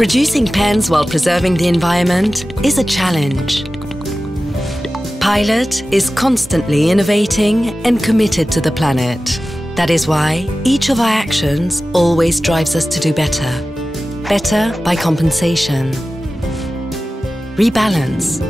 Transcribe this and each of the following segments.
Producing pens while preserving the environment is a challenge. Pilot is constantly innovating and committed to the planet. That is why each of our actions always drives us to do better. Better by compensation. Rebalance.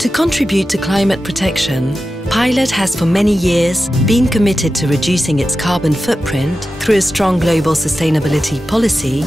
To contribute to climate protection, Pilot has for many years been committed to reducing its carbon footprint through a strong global sustainability policy.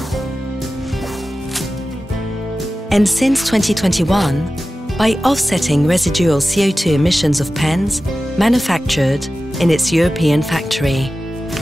And since 2021, by offsetting residual CO2 emissions of pens manufactured in its European factory.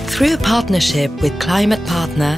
Through a partnership with Climate Partner,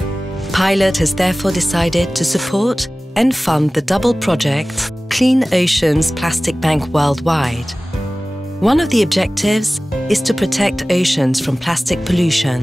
Pilot has therefore decided to support and fund the double project Clean Oceans Plastic Bank Worldwide. One of the objectives is to protect oceans from plastic pollution.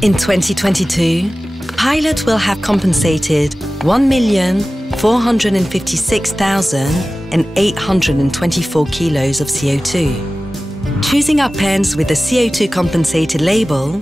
In 2022, Pilot will have compensated 1,456,824 kilos of CO2. Choosing our pens with the CO2 compensated label,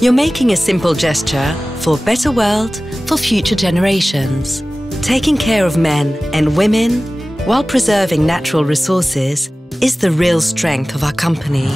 you're making a simple gesture for a better world for future generations. Taking care of men and women while preserving natural resources is the real strength of our company.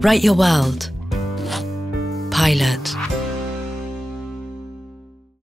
Write your world. Pilot.